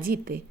діти.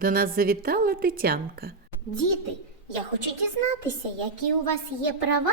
До нас завітала Тетянка. Діти, я хочу дізнатися, які у вас є права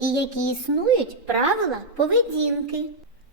і які існують правила поведінки.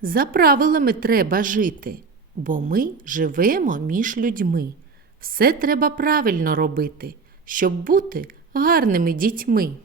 За правилами треба жити, бо ми живемо між людьми. Все треба правильно робити, щоб бути гарними дітьми.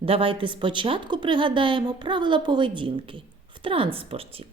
Давайте спочатку пригадаємо правила поведінки в транспорті.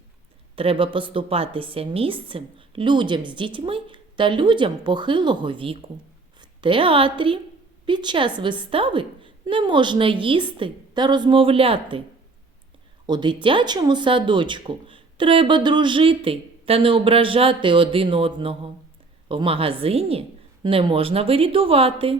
Треба поступатися місцем людям з дітьми та людям похилого віку. В театрі під час вистави не можна їсти та розмовляти. У дитячому садочку треба дружити та не ображати один одного. В магазині не можна вирідувати.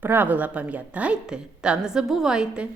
Правила пам'ятайте та не забувайте.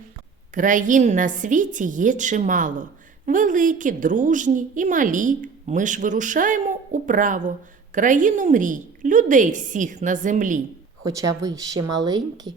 Країн на світі є чимало. Великі, дружні і малі. Ми ж вирушаємо управо, країну мрій, людей всіх на землі. Хоча ви ще маленькі,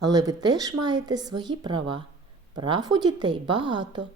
але ви теж маєте свої права. Прав у дітей багато.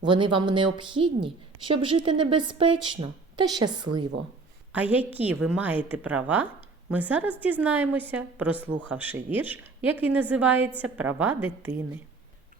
Вони вам необхідні, щоб жити небезпечно та щасливо. А які ви маєте права, ми зараз дізнаємося, прослухавши вірш, який називається Права дитини.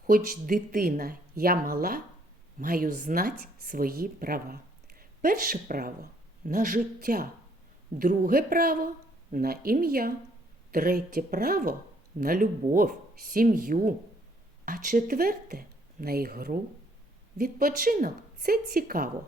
Хоч дитина я мала, маю знать свої права. Перше право на життя, друге право на ім'я, третє право на любов, сім'ю, а четверте на ігру. Відпочинок це цікаво.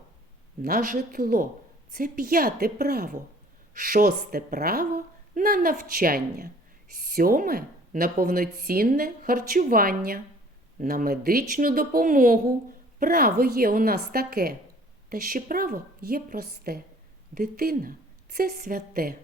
На житло це п'яте право, шосте право на навчання, сьоме на повноцінне харчування, на медичну допомогу. Право є у нас таке. Та ще право є просте. Дитина це святе.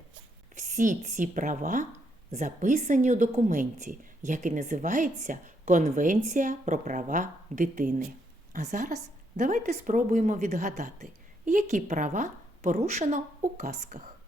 Всі ці права записані у документі, який називається Конвенція про права дитини. А зараз давайте спробуємо відгадати, які права порушено у казках.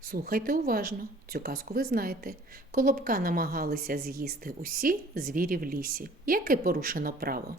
Слухайте уважно, цю казку ви знаєте. Колобка намагалися з'їсти усі звірі в лісі. Яке порушено право?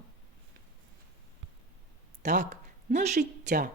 Так, на життя.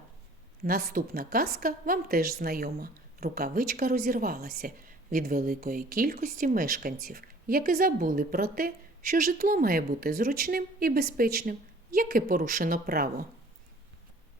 Наступна казка вам теж знайома. Рукавичка розірвалася від великої кількості мешканців, які забули про те, що житло має бути зручним і безпечним. Яке порушено право?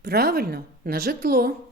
Правильно, на житло.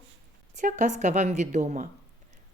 Ця казка вам відома.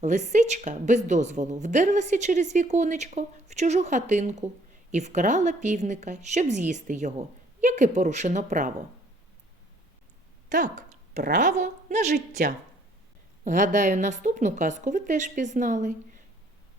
Лисичка без дозволу вдерлася через віконечко в чужу хатинку і вкрала півника, щоб з'їсти його. Яке порушено право? Так, право на життя. Гадаю, наступну казку ви теж пізнали.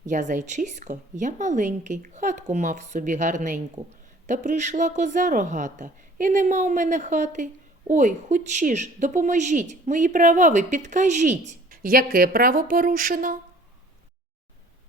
Я зайчисько, я маленький, хатку мав собі гарненьку. Та прийшла коза рогата, і нема у мене хати. Ой, хучі ж, допоможіть, мої права ви підкажіть. Яке право порушено?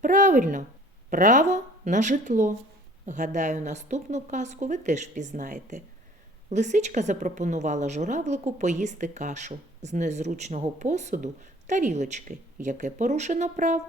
Правильно, право на житло. Гадаю, наступну казку ви теж впізнаєте. Лисичка запропонувала журавлику поїсти кашу з незручного посуду тарілочки, яке порушено право.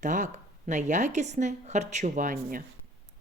Так, на якісне харчування.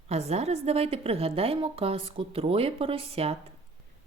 А зараз давайте пригадаємо казку Троє поросят.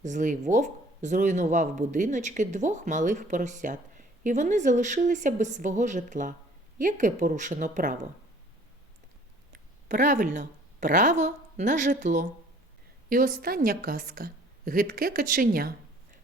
Злий вовк зруйнував будиночки двох малих поросят, і вони залишилися без свого житла. Яке порушено право? Правильно, право на житло. І остання казка гидке каченя.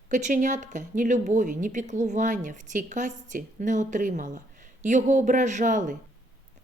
Каченятка ні любові, ні піклування в цій казці не отримала. Його ображали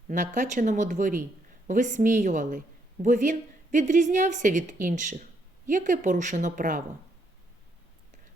на качаному дворі, висміювали, бо він відрізнявся від інших. Яке порушено право?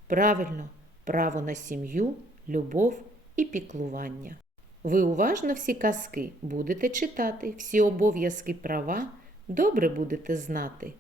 Правильно, право на сім'ю, любов і піклування. Ви уважно всі казки будете читати, всі обов'язки права добре будете знати.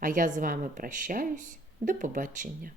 А я з вами прощаюсь. До побачення.